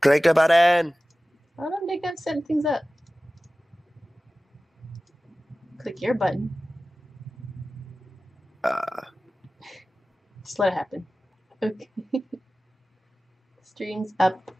Klik the button. I don't think I've set things up. Click your button. Uh, Just let it happen. Okay. Streams up.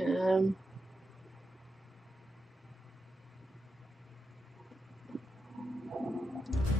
Um.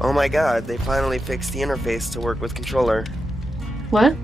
Oh my god, they finally fixed the interface to work with controller. What?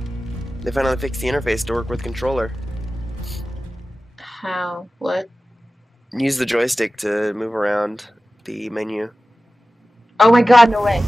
They finally fixed the interface to work with controller. How? What? Use the joystick to move around the menu. Oh my god, no way.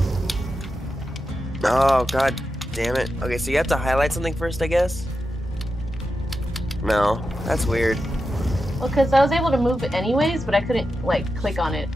Oh god damn it. Okay, so you have to highlight something first, I guess? No, that's weird. Well, because I was able to move it anyways, but I couldn't, like, click on it.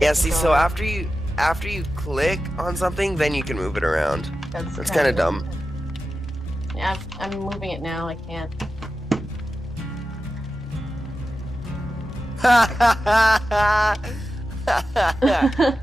Yeah, see, so after you after you click on something, then you can move it around. That's, That's kind of dumb. Yeah, I'm moving it now. I can't.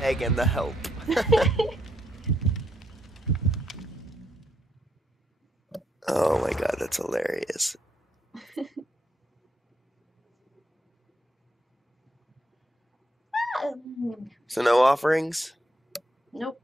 Megan, the help. oh my god, that's hilarious. So no offerings? nope.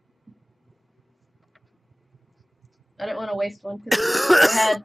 I didn't want to waste one because I had.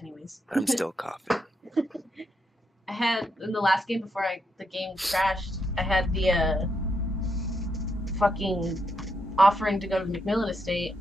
Anyways. I'm still coughing. I had in the last game before I the game crashed. I had the uh, fucking offering to go to MacMillan Estate,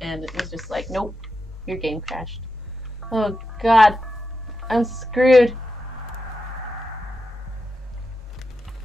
and it was just like, nope, your game crashed. Oh god, I'm screwed.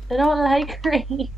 I don't like rain.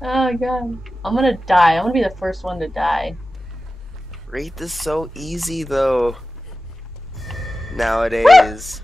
Oh god, I'm gonna die. I'm gonna be the first one to die. Rate this so easy though. Nowadays.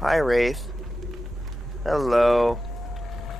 Hi Wraith. Hello.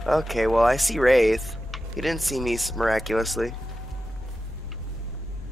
Okay, well I see Wraith. He didn't see me miraculously.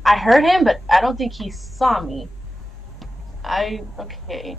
I heard him, but I don't think he saw me. I okay.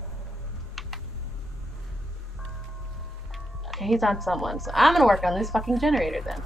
Okay, he's on someone, so I'm gonna work on this fucking generator then.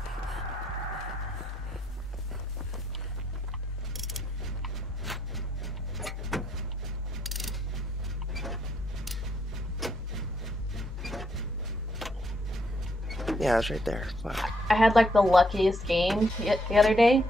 Yeah, it's right there. I had like the luckiest game the the other day.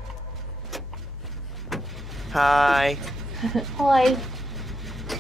Hi. Hi.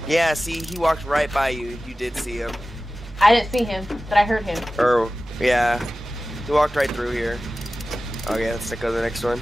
Yeah, see, he walked right by you. You did see him. I didn't see him, but I heard him. Or, yeah. He walked right through here. Okay, let's go to the next one.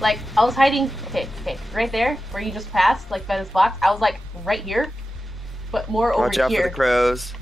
Like I was hiding. Okay, okay, right there where you just passed, like by this box. I was like right here, but more over here. Watch out for the crows.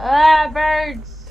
Ah, birds.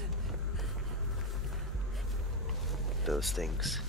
Those things.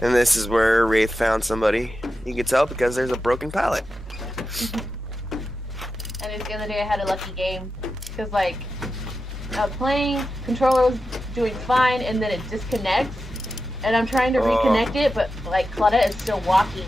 And this is where Wraith found somebody. You can tell because there's a broken pallet. And it's the other day I had a lucky game because like I was playing, controller was doing fine, and then it disconnects, and I'm trying to Oh. reconnect it, but like Claudette is still walking,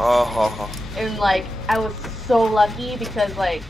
Oh, ho, ho. and like I was so lucky because like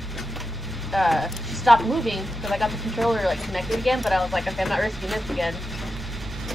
uh, she stopped moving because I got the controller like connected again, but I was like, okay, I'm not risking this again,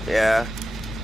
yeah,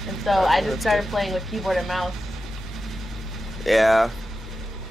and so I just started good. playing with keyboard and mouse. yeah.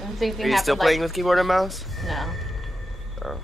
And the same thing Are you happened. still like, playing with keyboard and mouse? No, Oh.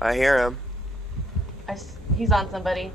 I hear him. I he's on somebody.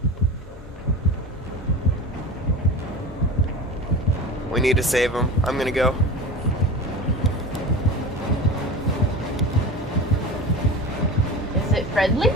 We need to save him. I'm gonna go. Is it friendly?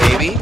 Maybe.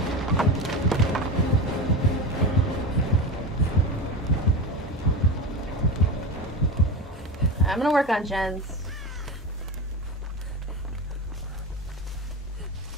I'm gonna work on gens.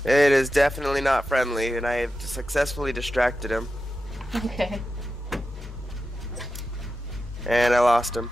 It is definitely not friendly, and I have successfully distracted him. Okay. And I lost him.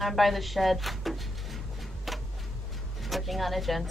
I'm by the shed. Working on a gen.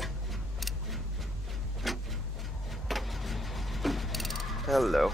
Hello.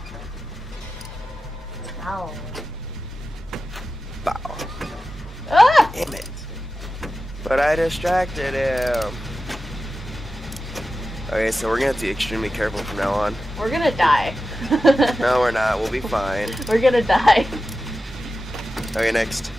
Ow. Bow. Ah! Damn it. But I distracted him. Okay, so we're gonna have to be extremely careful from now on. We're gonna die. No, we're not. We'll be fine. We're gonna die. Okay, next.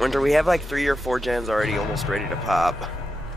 Winter, we have like three or four gens already almost ready to pop.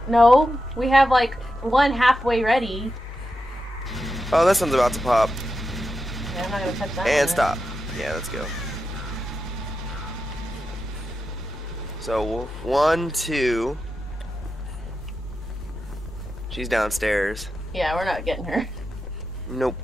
No, we have like one halfway ready. Oh, this one's about to pop. Okay, I'm not gonna touch that. And one. stop. Yeah, let's go. So, one, two. She's downstairs. Yeah, we're not getting her. Nope.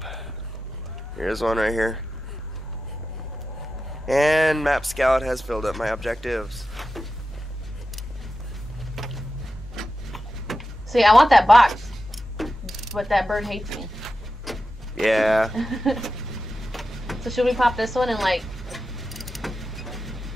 Here's one right here. And Map Scout has filled up my objectives. See, I want that box, but that bird hates me. Yeah. so should we pop this one and like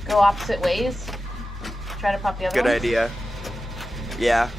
go opposite ways? Try to pop the other one. Good one. idea. Yeah.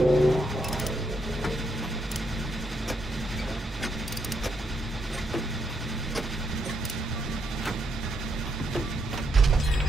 All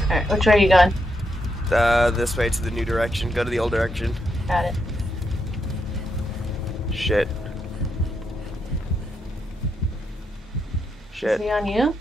right, which way are you going? Uh, this way to the new direction. Go to the old direction. Got it. Shit. Is Shit. he on you?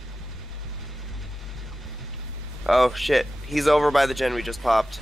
Oh, shit. He's over by the gen we just popped.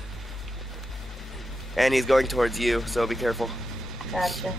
And he's going towards you, so be careful. Gotcha.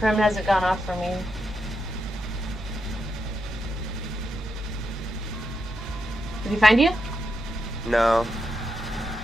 Prim hasn't gone off for me. Did he find you? No.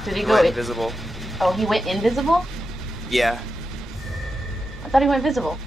Did he He go? went in- invisible. oh, he went invisible. Yeah. I thought he went visible.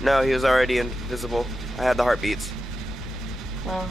No, he was already invisible. I had the heartbeats. Well.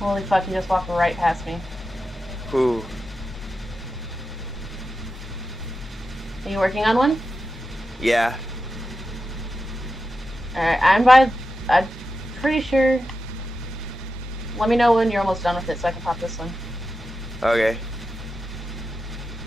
Holy fuck, he just walked right past me. Whew. Are you working on one? Yeah. Alright, I'm by. I'm pretty sure. Let me know when you're almost done with it so I can pop this one. Okay.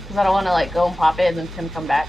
Because I don't want to, like, go and pop it and then him come back.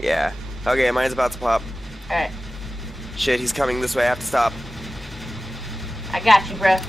Yeah. Okay, mine's about to pop. Alright, Shit, he's coming this way. I have to stop. I got you, bruh.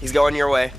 He's going your way.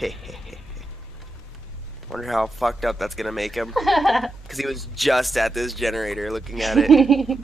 Wonder how fucked up that's gonna make him. Because he was just at this generator looking at it.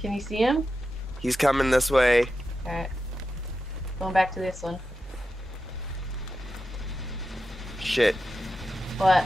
Can you see him? He's coming this way. Alright. Going back to this one. Shit. What?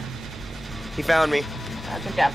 He found me. Uh, good job.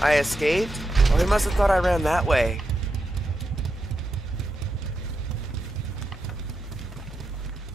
I escaped? Oh, he must have thought I ran that way.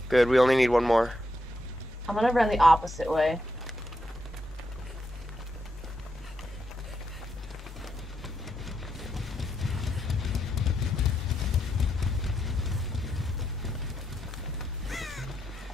Good, we only need one more. I'm gonna run the opposite way.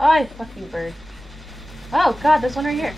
Oh, fuck you bird. Oh god, there's one right here.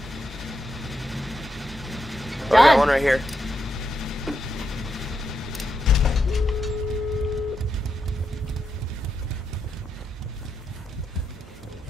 Oh, I got one right here.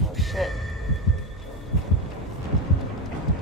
Oh shit.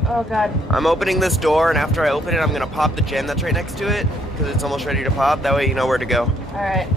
Oh god. I'm opening this door, and after I open it, I'm gonna pop the gen that's right next to it, because it's almost ready to pop. That way you know where to go. Alright.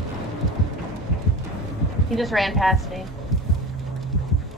He just ran past me.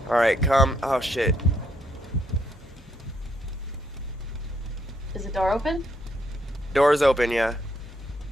Alright, come. Oh, shit. Is the door open? Door's open, yeah.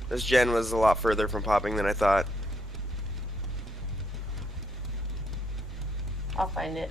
This gen was a lot further from popping than I thought. I'll find it.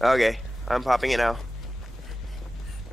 Okay, I'm popping it now.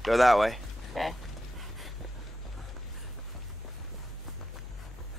Go that way. Okay.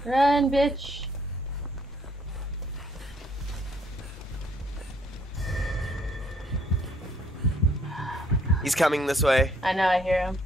Run, bitch. He's coming this way. I know, I hear him.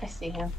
I see him.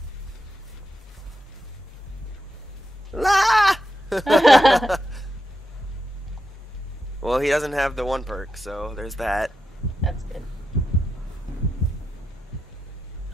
La! well, he doesn't have the one perk, so there's that. That's good.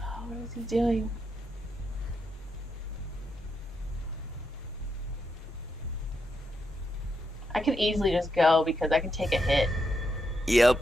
Oh, what is he doing? I could easily just go because I can take a hit. Yep.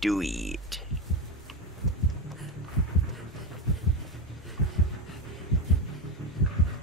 Do it.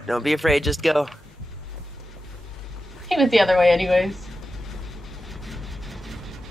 Don't be afraid, just go. He went the other way anyways.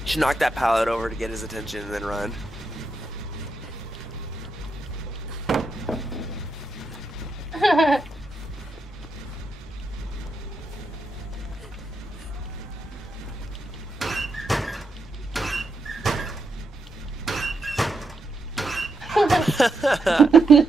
You should knock that pallet over to get his attention and then run.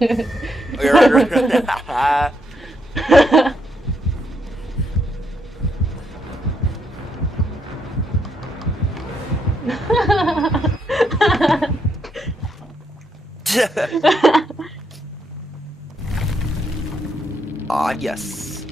Okay, run, run, run. Aw, yes.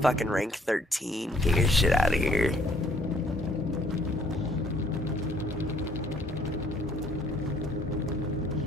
Fucking rank 13. Get your shit out of here.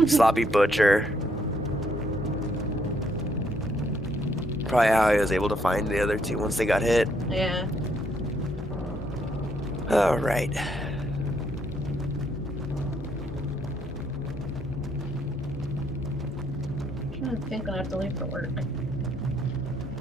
Sloppy Butcher. Probably how he was able to find the other two once they got hit. yeah. Alright. I think I have to leave for work.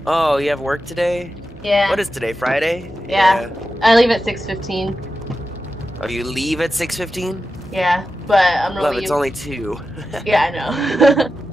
Oh, you have work today? Yeah. What is today? Friday? Yeah. I leave at six fifteen. Oh, you leave at 6.15? Yeah, but I'm Love, really it's only 2. Yeah, I know.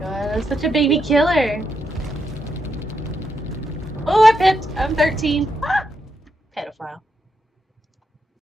God, I'm such a baby killer. Oh, I pipped. I'm 13. Ah! Pedophile.